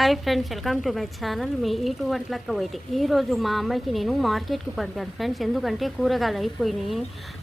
Hi friends welcome to my channel. మీ ఈ టూ వంటలక్క వైట్. ఈరోజు మా అమ్మాయికి నేను మార్కెట్కి పంపాను ఫ్రెండ్స్. ఎందుకంటే కూరగాయలు అయిపోయినాయి.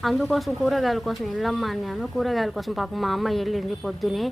అందుకోసం కూరగాయల కోసం వెళ్ళమ్మా అన్నాను. కూరగాయల కోసం పాపం మా అమ్మాయి వెళ్ళింది పొద్దునే.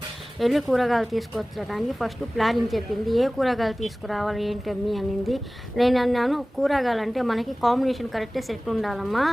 వెళ్ళి కూరగాయలు తీసుకొచ్చడానికి ఫస్ట్ ప్లానింగ్ చెప్పింది. ఏ కూరగాయలు తీసుకురావాలి ఏంటి అమ్మి అనింది. నేను అన్నాను కూరగాయలు అంటే మనకి కాంబినేషన్ కరెక్టే సెట్ ఉండాలమ్మా.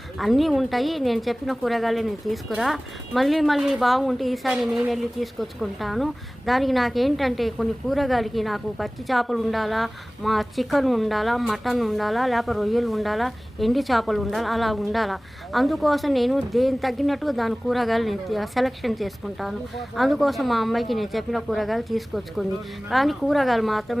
అన్నీ ఉంటాయి. నేను చెప్పిన కూరగాయలే నేను తీసుకురా. మళ్ళీ మళ్ళీ బాగుంటే ఈసారి నేను వెళ్ళి తీసుకొచ్చుకుంటాను. దానికి నాకేంటంటే కొన్ని కూరగాయలకి నాకు పచ్చి చేపలు ఉండాలా మా చికెన్ ఉండాలా మటన్ ఉండాలా లేకపోతే రొయ్యలు ఉండాలా ఎండి చేపలు ఉండాలా అలా ఉండాలా. అందుకోసం నేను దేని తగ్గినట్టుగా దాని కూరగాయలు నేను సెలెక్షన్ చేసుకుంటాను. అందుకోసం మా అమ్మాయికి నేను చెప్పిన కూరగాయలు తీసుకొచ్చుకుంది. కానీ కూరగాయలు మాత్రం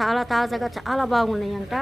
చాలా తాజాగా చాలా బాగున్నాయంట.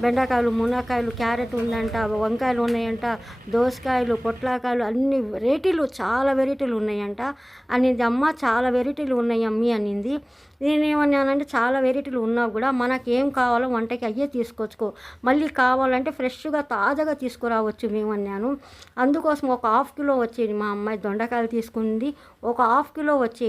బెండకాయలు మునక్కాయలు క్యారెట్ ఉందంట వంకాయలు ఉన్నాయంట దోసకాయలు పొట్లకాయలు అన్ని వెరైటీలు చాలా వెరైటీలు ఉన్నాయంట. అనేది అమ్మ చాలా వెరైటీలు ఉన్నాయి అమ్మి అనింది. నేనేమన్నానంటే చాలా వెరైటీ వెరైటీలు ఉన్నా కూడా మనకి ఏం కావాలో వంటకి అయ్యే తీసుకొచ్చుకో మళ్ళీ కావాలంటే ఫ్రెష్గా తాజాగా తీసుకురావచ్చు మేము అన్నాను. అందుకోసం ఒక హాఫ్ కిలో వచ్చేది మా అమ్మాయి దొండకాయలు తీసుకుంది. ఒక హాఫ్ కిలో వచ్చే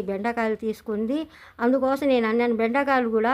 బెండకాయలు తీసుకుంది. అందుకోసం నేను అన్నాను బెండకాయలు కూడా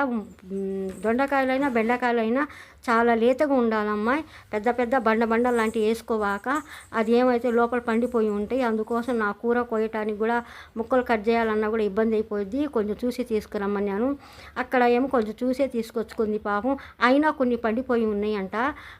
దొండకాయలైనా బెండకాయలైనా చాలా లేతగా ఉండాలమ్మాయి. పెద్ద పెద్ద బండ బండ లాంటివి వేసుకోవాక అది ఏమైతే లోపల పండిపోయి ఉంటాయి అందుకోసం నా కూర కోయటానికి కూడా ముక్కలు కట్ చేయాలన్నా కూడా ఇబ్బంది అయిపోయింది కొంచెం చూసి తీసుకురమ్మన్నాను అక్కడ ఏమో కొంచెం చూసే తీసుకొచ్చుకుంది పాపం. అయినా కొన్ని పండిపోయి ఉన్నాయంట.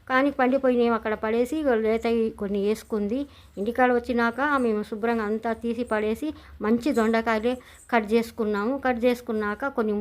కానీ పండిపోయినవి అక్కడ పడేసి లేత కొన్ని వేసుకుంది. ఇంటికాడ వచ్చినాక మేము శుభ్రంగా అంతా తీసి పడేసి మంచి దొండకాయలే కట్ చేసుకున్నాము. కట్ చేసుకున్నాక కొన్ని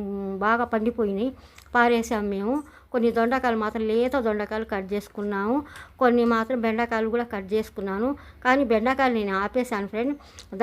బాగా పండిపోయినాయి. పారేసాము మేము. కొన్ని దొండకాయలు మాత్రం లేత దొండకాయలు కట్ చేసుకున్నాము. కొన్ని మాత్రం బెండకాయలు కూడా కట్ చేసుకున్నాను. కానీ బెండకాయలు నేను ఆపేశాను ఫ్రెండ్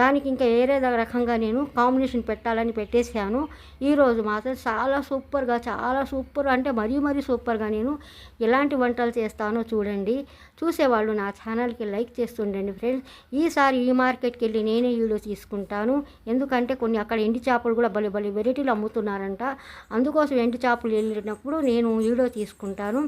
దానికి ఇంకా వేరే రకంగా నేను కాంబినేషన్ పెట్టాలని పెట్టేశాను. ఈరోజు మాత్రం చాలా సూపర్గా చాలా సూపర్ అంటే మరీ మరీ సూపర్గా నేను ఎలాంటి వంటలు చేస్తానో చూడండి. చూసేవాళ్ళు నా ఛానల్కి లైక్ చేస్తుండండి ఫ్రెండ్స్ ఈసారి ఈ మార్కెట్కి వెళ్ళి నేనే వీడియో తీసుకుంటాను. ఎందుకంటే కొన్ని అక్కడ ఎండి చేపలు కూడా భలే భలే వెరైటీలు అమ్ముతున్నారంట. అందుకోసం ఎండి చేపలు వెళ్ళినప్పుడు నేను వీడియో తీసుకుంటాను.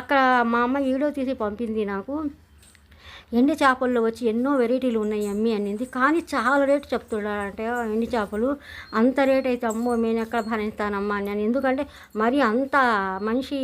అక్కడ మా అమ్మ వీడియో తీసి పంపింది నాకు ఎండి చేపల్లో వచ్చి ఎన్నో వెరైటీలు ఉన్నాయి అమ్మి అనింది. కానీ చాలా రేటు చెప్తున్నారంటే ఎండి చేపలు? అంత రేట్ అయితే అమ్మో నేను ఎక్కడ భరిస్తానమ్మా అని ఎందుకంటే మరి అంత మనిషి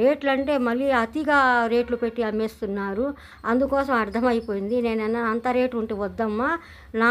రేట్లు అంటే మళ్ళీ అతిగా రేట్లు పెట్టి అమ్మేస్తున్నారు. అందుకోసం అర్థమైపోయింది. నేను అంత రేటు ఉంటే వద్దమ్మా. నా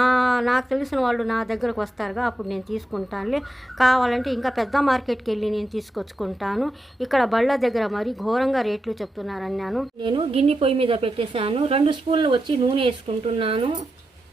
నాకు తెలిసిన వాళ్ళు నా దగ్గరకు వస్తారుగా అప్పుడు నేను తీసుకుంటానులే. కావాలంటే ఇంకా పెద్ద మార్కెట్కి వెళ్ళి నేను తీసుకొచ్చుకుంటాను. ఇక్కడ బళ్ళ దగ్గర మరి ఘోరంగా రేట్లు చెప్తున్నారన్నాను. నేను గిన్నె పొయ్యి మీద పెట్టేశాను. రెండు స్పూన్లు వచ్చి నూనె వేసుకుంటున్నాను.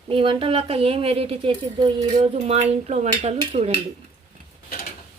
మీ వంటలక్క ఏం వెరైటీ చేసిద్దో ఈరోజు మా ఇంట్లో వంటలు చూడండి.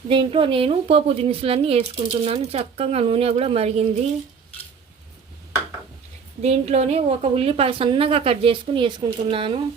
దీంట్లో నేను పోపు దినుసులన్నీ వేసుకుంటున్నాను. చక్కగా నూనె కూడా మరిగింది. దీంట్లోనే ఒక ఉల్లిపాయ సన్నగా కట్ చేసుకుని వేసుకుంటున్నాను.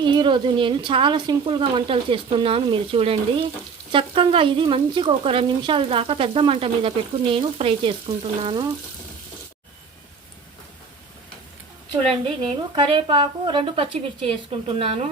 ఈరోజు నేను చాలా సింపుల్గా వంటలు చేస్తున్నాను. మీరు చూడండి. చక్కగా ఇది మంచిగా ఒక రెండు నిమిషాల దాకా పెద్ద మంట మీద పెట్టుకుని నేను ఫ్రై చేసుకుంటున్నాను. చూడండి నేను కరేపాకు రెండు పచ్చిమిర్చి వేసుకుంటున్నాను.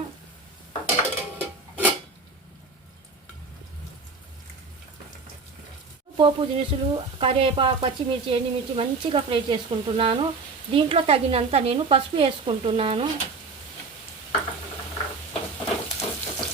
పోపు దినుసులు కరేపాకు పచ్చిమిర్చి ఎండుమిర్చి మంచిగా ఫ్రై చేసుకుంటున్నాను. దీంట్లో తగినంత నేను పసుపు వేసుకుంటున్నాను.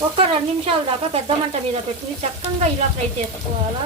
ఒక రెండు నిమిషాల దాకా పెద్ద మంట మీద పెట్టుకుని చక్కగా ఇలా ఫ్రై చేసుకోవాలా?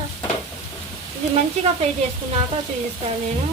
ఇది మంచిగా ఫ్రై చేసుకున్నాక చూపిస్తాను నేను.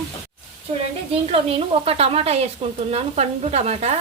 చూడండి దీంట్లో నేను ఒక టమాటా వేసుకుంటున్నాను పండు టమాటా.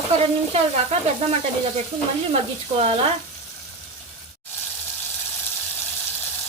ఒక రెండు నిమిషాలు దాకా పెద్ద మంట మీద పెట్టుకుని మళ్ళీ మగ్గించుకోవాలా?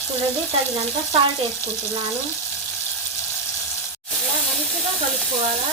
చూడండి తగినంత సాల్ట్ వేసుకుంటున్నాను. ఇలా మంచిగా కలుపుకోవాలా?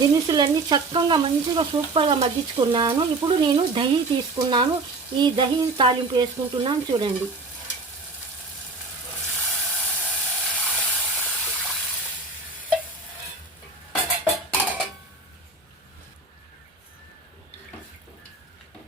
దినుసులన్నీ చక్కగా మంచిగా సూపర్గా మగ్గించుకున్నాను. ఇప్పుడు నేను దహి తీసుకున్నాను. ఈ దహి తాలింపు వేసుకుంటున్నాను చూడండి.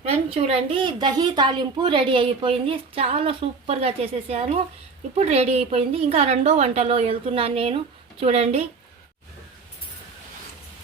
ఫ్రెండ్స్ చూడండి దహి తాలింపు రెడీ అయిపోయింది. చాలా సూపర్గా చేసేసాను. ఇప్పుడు రెడీ అయిపోయింది. ఇంకా రెండో వంటలో వెళ్తున్నాను నేను. చూడండి.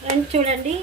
ఫ్రెండ్స్ చూడండి.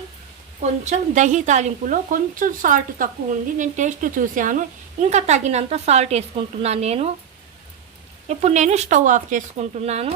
కొంచెం దహి తాలింపులో కొంచెం సాల్ట్ తక్కువ ఉంది. నేను టేస్ట్ చూశాను. ఇంకా తగినంత సాల్ట్ వేసుకుంటున్నాను నేను. ఇప్పుడు నేను స్టవ్ ఆఫ్ చేసుకుంటున్నాను.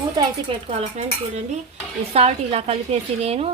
మూత వేసి పెట్టుకోవాలి ఫ్రెండ్స్ చూడండి. ఈ సాల్ట్ ఇలా కలిపేసి నేను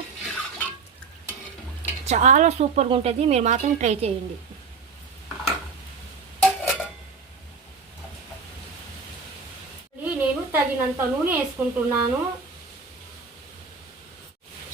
చాలా సూపర్గా ఉంటుంది. మీరు మాత్రం ట్రై చేయండి. నేను తగినంత నూనె వేసుకుంటున్నాను.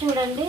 చూడండి.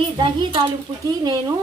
ఈ దహి తాలింపుకి నేను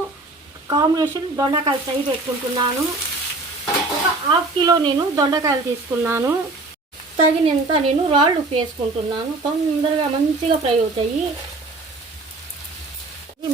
కాంబినేషన్ దొండకాయలు ఫ్రై పెట్టుకుంటున్నాను. ఒక హాఫ్ కిలో నేను దొండకాయలు తీసుకున్నాను. తగినంత నేను రాళ్ళు ఉప్పు వేసుకుంటున్నాను. తొందరగా మంచిగా ఫ్రై అవుతాయి.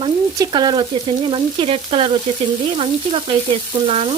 మంచి కలర్ వచ్చేసింది. మంచి రెడ్ కలర్ వచ్చేసింది. మంచిగా ఫ్రై చేసుకున్నాను.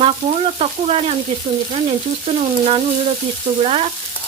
మా ఫోన్లో తక్కువగానే అనిపిస్తుంది ఫ్రెండ్. నేను చూస్తూనే ఉన్నాను. వీడియో తీస్తూ కూడా.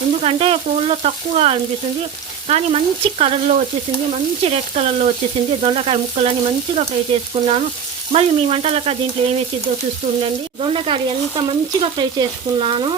ఎందుకంటే ఫోన్లో తక్కువగా అనిపిస్తుంది. కానీ మంచి కలర్లో వచ్చేసింది. మంచి రెడ్ కలర్లో వచ్చేసింది. దొండకాయ ముక్కలని మంచిగా ఫ్రై చేసుకున్నాను. మరి మీ వంటలకు దీంట్లో ఏమేసిద్దో చూస్తుండండి చూస్తూ ఉండండి. దొండకాయ ఎంత మంచిగా ఫ్రై చేసుకున్నాను.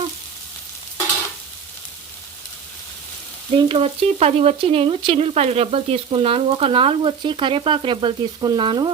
దీంట్లో వచ్చి పది వచ్చి నేను చిన్నులపల్లి రెబ్బలు తీసుకున్నాను. ఒక నాలుగు వచ్చి కరివేపాకు రెబ్బలు తీసుకున్నాను.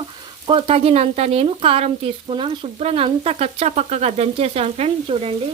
తగినంత నేను కారం తీసుకున్నాను. శుభ్రంగా అంతా కచ్చా పక్కగా దంచేసాను ఫ్రెండ్ చూడండి.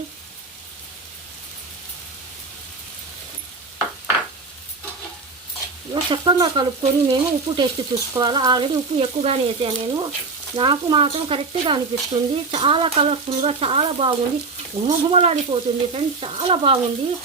చక్కగా కలుపుకొని నేను ఉప్పు టేస్ట్ చూసుకోవాలి. ఆల్రెడీ ఉప్పు ఎక్కువగానే వేసాను నేను. నాకు మాత్రం కరెక్ట్గా అనిపిస్తుంది. చాలా కలర్ఫుల్గా చాలా బాగుంది. గుమగుమలాడిపోతుంది ఫ్రెండ్స్ చాలా బాగుంది.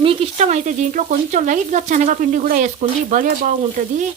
మీకు ఇష్టమైతే దీంట్లో కొంచెం లైట్గా శనగపిండి కూడా వేసుకోండి. భలే బాగుంటుంది.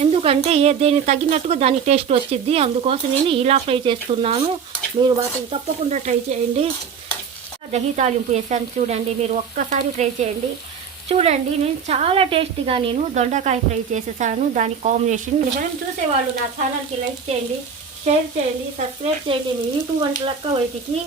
ఎందుకంటే ఏ దేనికి తగినట్టుగా దాని టేస్ట్ వచ్చింది అందుకోసం నేను ఇలా ఫ్రై చేస్తున్నాను. మీరు వాటిని తప్పకుండా ట్రై చేయండి. దహి తాలింపు వేసాను. చూడండి మీరు ఒక్కసారి ట్రై చేయండి. చూడండి నేను చాలా టేస్టీగా నేను దొండకాయ ఫ్రై చేసేసాను. దాని కాంబినేషన్ మనం చూసేవాళ్ళు నా ఛానల్కి లైక్ చేయండి షేర్ చేయండి సబ్స్క్రైబ్ చేయండి. మీ యూట్యూబ్ వంటలక్క వైటికి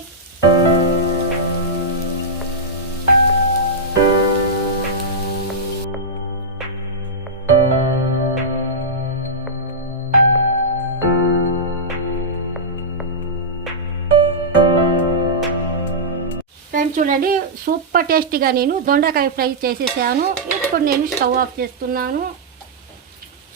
టేస్టీగా నేను దొండకాయ ఫ్రై చేసేసాను. ఇప్పుడు నేను స్టవ్ ఆఫ్ చేస్తున్నాను.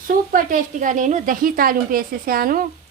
సూపర్ టేస్టీగా నేను దహి తాలింపు వేసేసాను.